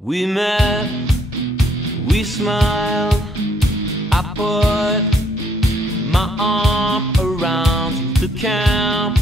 We met, we smiled. I put my arm around the camp.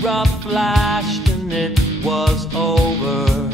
Rough flashed and it was over.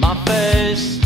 My face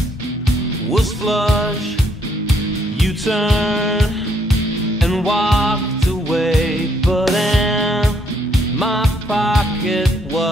was flush. You turned and walked away, but in my pocket was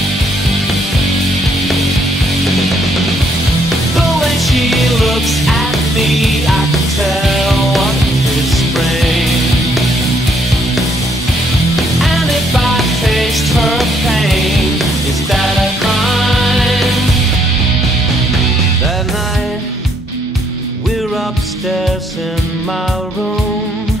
upstairs in my room.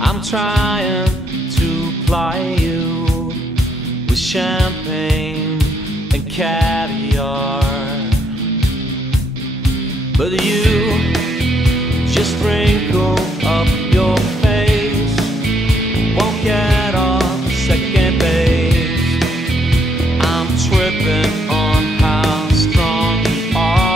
I'm trying to ply you with champagne and caviar. But you just wrinkle up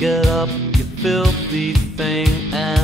Get up, you filthy thing, and.